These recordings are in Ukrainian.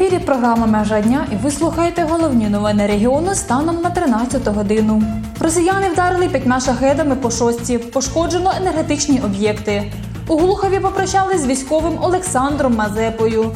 ефірі програма Межа дня і ви слухаєте головні новини регіону станом на 13 годину. Росіяни вдарили п'ятьма шахедами по шості. Пошкоджено енергетичні об'єкти. У Глухові попрощались з військовим Олександром Мазепою.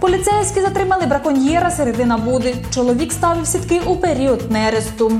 Поліцейські затримали браконьєра середина Буди. Чоловік ставив сітки у період нересту.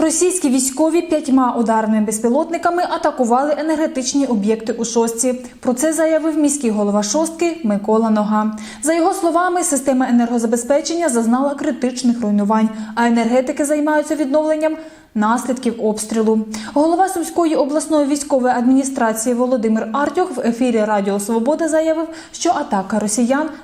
Російські військові п'ятьма ударними безпілотниками атакували енергетичні об'єкти у шостці. Про це заявив міський голова шостки Микола Нога. За його словами, система енергозабезпечення зазнала критичних руйнувань, а енергетики займаються відновленням наслідків обстрілу. Голова Сумської обласної військової адміністрації Володимир Артюх в ефірі Радіо Свобода заявив, що атака росіян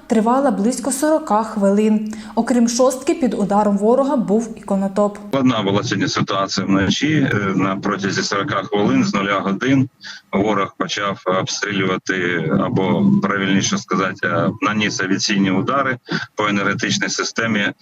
тривала близько 40 хвилин. Окрім шостки, під ударом ворога був і конотоп. Складна була сьогодні ситуація вночі. Е, На протязі 40 хвилин з нуля годин ворог почав обстрілювати або правильніше сказати, е, наніс авіаційні удари по енергетичній системі е,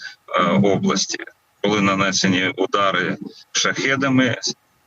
області. Були нанесені удари шахедами.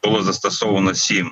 Було застосовано сім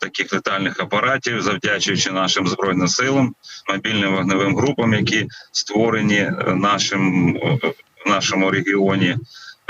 таких летальних апаратів, завдячуючи нашим збройним силам, мобільним вогневим групам, які створені е, нашим е, в нашому регіоні.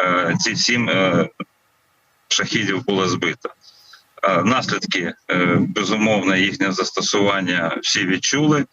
Е, Ці сім шахідів було збито. Наслідки безумовно їхнє застосування всі відчули,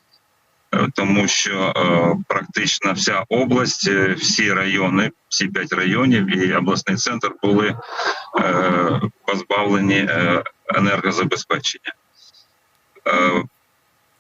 тому що е, практично вся область, е, всі райони, всі п'ять районів і обласний центр були е, позбавлені е, енергозабезпечення. Е,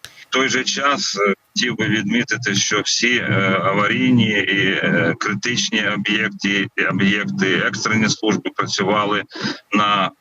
В той же час е, хотів би відмітити, що всі е, аварійні і е, критичні об'єкти, об'єкти екстрені служби працювали на е,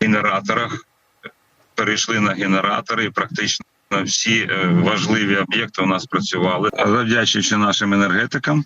генераторах, перейшли на генератори, і практично всі е, важливі об'єкти у нас працювали. Завдячуючи нашим енергетикам,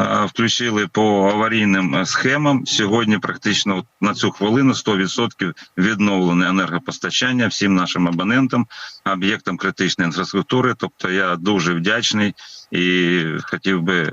е, включили по аварійним е, схемам. Сьогодні практично на цю хвилину 100% відновлене енергопостачання всім нашим абонентам, об'єктам критичної інфраструктури. Тобто я дуже вдячний і хотів би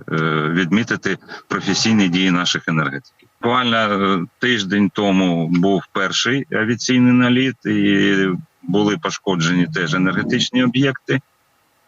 відмітити професійні дії наших енергетиків. Буквально тиждень тому був перший авіаційний наліт, і були пошкоджені теж енергетичні об'єкти.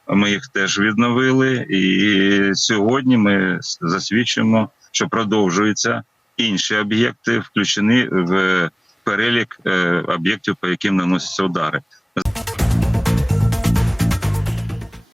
Ми їх теж відновили, і сьогодні ми засвідчуємо, що продовжуються інші об'єкти, включені в перелік е, об'єктів, по яким наносяться удари.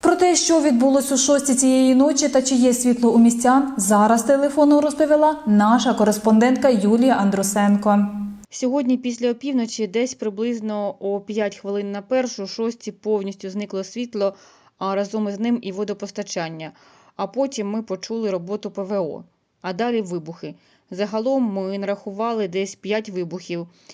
Про те, що відбулось у шості цієї ночі та чи є світло у містян, зараз телефоном розповіла наша кореспондентка Юлія Андрусенко. Сьогодні після опівночі, десь приблизно о 5 хвилин на першу, шості повністю зникло світло, а разом із ним і водопостачання. А потім ми почули роботу ПВО. А далі вибухи. Загалом ми нарахували десь 5 вибухів.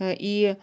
Е, І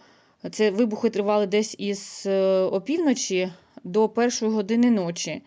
це вибухи тривали десь із е, опівночі до першої години ночі.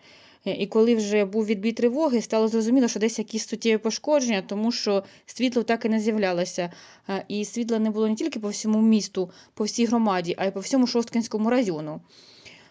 Е, І коли вже був відбій тривоги, стало зрозуміло, що десь якісь суттєві пошкодження, тому що світло так і не з'являлося. Е, І світла не було не тільки по всьому місту, по всій громаді, а й по всьому Шосткинському району.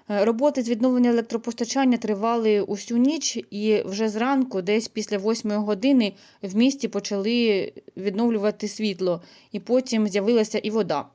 Е, Роботи з відновлення електропостачання тривали усю ніч, і вже зранку, десь після 8 години, в місті почали відновлювати світло, і потім з'явилася і вода.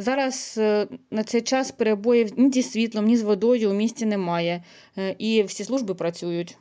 Зараз е, на цей час перебоїв ні зі світлом, ні з водою у місті немає, е, і всі служби працюють.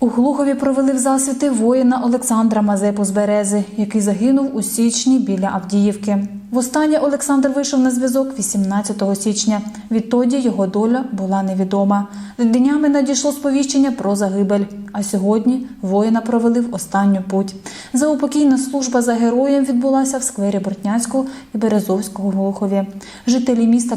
У Глухові провели в засвіти воїна Олександра Мазепу з Берези, який загинув у січні біля Авдіївки. Востаннє Олександр вийшов на зв'язок 18 січня. Відтоді його доля була невідома. Днями надійшло сповіщення про загибель. А сьогодні воїна провели в останню путь. Заупокійна служба за героєм відбулася в сквері Бортнянського і Березовського в Глухові. Жителі міста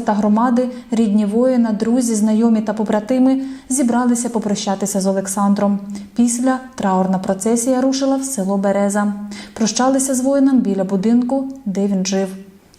та громади, рідні воїна, друзі, знайомі та побратими зібралися попрощатися з Олександром. Після траурна процесія рушила в село Береза. Прощалися з воїном біля будинку, де він жив.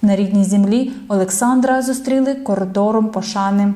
На рідній землі Олександра зустріли коридором пошани.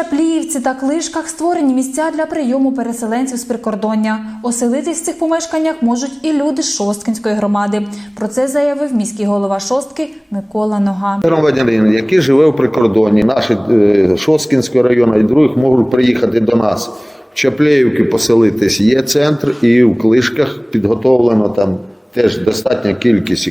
Чапліївці та Клишках створені місця для прийому переселенців з прикордоння. Оселитись в цих помешканнях можуть і люди з Шосткинської громади. Про це заявив міський голова Шостки Микола Нога. Громадянин, який живе в прикордонні, наші е, Шосткінського району і других можуть приїхати до нас в Чаплеївки поселитись. Є центр, і в Клишках підготовлено там теж достатня кількість і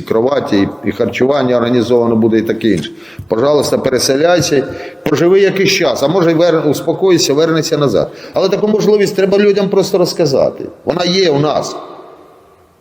кроваті, і, харчування організовано буде, і таке інше. Пожалуйста, переселяйся, поживи якийсь час, а може вер... успокойся, вернеться назад. Але таку можливість треба людям просто розказати. Вона є у нас.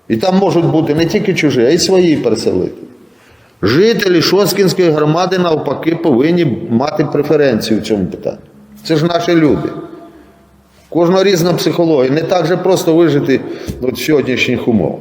І там можуть бути не тільки чужі, а й свої переселити. Жителі Шоскінської громади навпаки повинні мати преференцію в цьому питанні. Це ж наші люди. У Кожного різна психологія. Не так же просто вижити в сьогоднішніх умовах.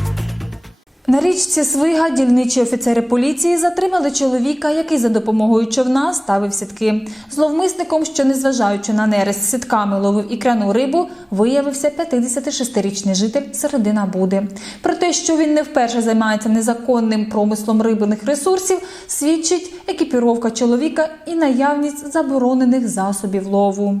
Річці Свига дільничі офіцери поліції затримали чоловіка, який за допомогою човна ставив сітки. Зловмисником, що незважаючи на нерест сітками ловив ікряну рибу, виявився 56-річний житель середина Буди. Про те, що він не вперше займається незаконним промислом рибних ресурсів, свідчить екіпіровка чоловіка і наявність заборонених засобів лову.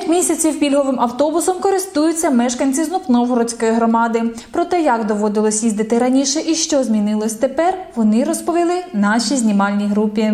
9 місяців пільговим автобусом користуються мешканці Знопновгородської громади. Про те, як доводилось їздити раніше і що змінилось тепер, вони розповіли нашій знімальній групі.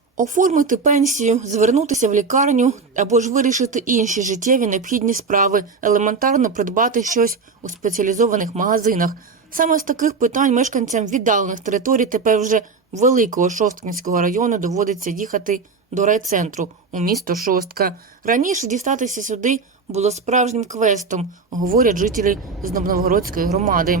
Оформити пенсію, звернутися в лікарню або ж вирішити інші життєві необхідні справи, елементарно придбати щось у спеціалізованих магазинах. Саме з таких питань мешканцям віддалених територій тепер вже великого Шосткінського району доводиться їхати до райцентру у місто Шостка. Раніше дістатися сюди було справжнім квестом, говорять жителі з Новгородської громади.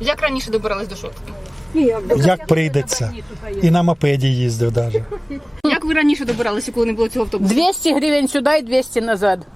Як раніше добирались до Шостки? Як прийдеться. І на мопеді їздив навіть. Як ви раніше добиралися, коли не було цього автобусу? 200 гривен сюда и 200 назад.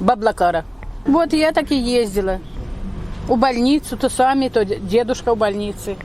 Баблакара. Вот я так и ездила. У больницу, то сами, то дедушка в больнице.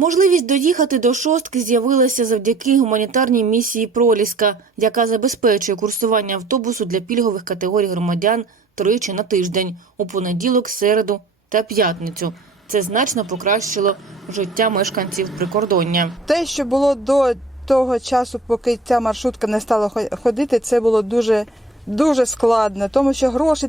Можливість доїхати до шостки з'явилася завдяки гуманітарній місії Проліска, яка забезпечує курсування автобусу для пільгових категорій громадян тричі на тиждень у понеділок, середу та п'ятницю. Це значно покращило життя мешканців прикордоння. Те, що було до того часу, поки ця маршрутка не стала хо- ходити, це було дуже, дуже складно, тому що гроші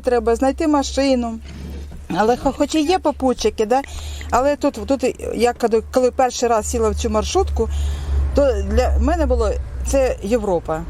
треба знайти машину. Але хоч і є попутчики, да? але тут, тут я коли- перший раз сіла в цю маршрутку, то для мене було це Європа.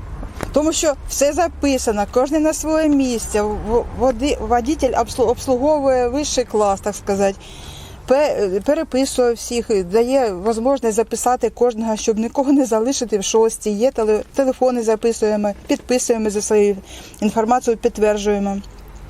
Тому що все записано, кожен на своє місце. Водитель обслуговує вищий клас, так сказати. Переписує всіх, дає можливість записати кожного, щоб нікого не залишити в шості. Є телефони записуємо, підписуємо за свою інформацію, підтверджуємо.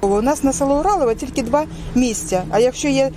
У нас на село Уралово тільки два місця. А якщо є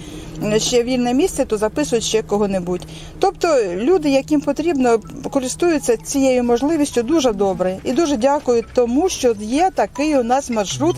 ще вільне місце, то записують ще кого-небудь. Тобто люди, яким потрібно, користуються цією можливістю дуже добре і дуже дякують тому, що є такий у нас маршрут.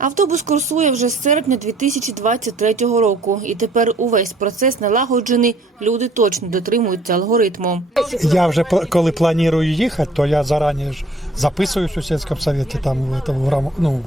Автобус курсує вже з серпня 2023 року, і тепер увесь процес налагоджений. Люди точно дотримуються алгоритму. Я вже коли планую їхати, то я зарані ж записуюсь у сільському совєті, там в, этом, в, ну,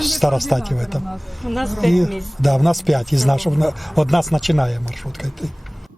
в старостаті в этом. У нас І, да, в нас п'ять із нашого, на- од нас починає маршрутка йти.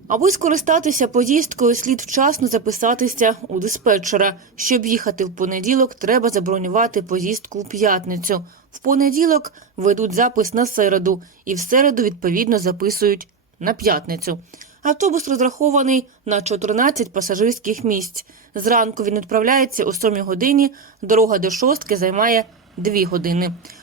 Аби скористатися поїздкою, слід вчасно записатися у диспетчера. Щоб їхати в понеділок, треба забронювати поїздку в п'ятницю. В понеділок ведуть запис на середу, і в середу відповідно записують на п'ятницю. Автобус розрахований на 14 пасажирських місць. Зранку він відправляється о 7 годині. Дорога до шостки займає 2 години.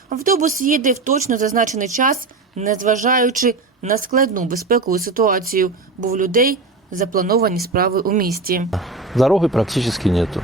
Автобус їде в точно зазначений час, незважаючи на складну безпекову ситуацію, бо в людей заплановані справи у місті. Дороги практически нету.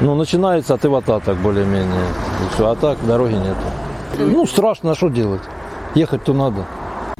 Ну, начинается от Ивата так все, а так дороги нету. Ну, страшно, а что делать? Ехать-то надо.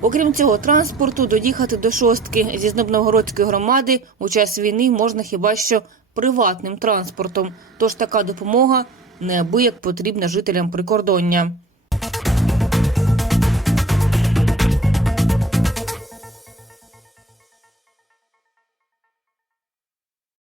Окрім цього транспорту, доїхати до шостки зі Знобновгородської громади у час війни можна хіба що приватним транспортом. Тож така допомога неабияк потрібна жителям прикордоння.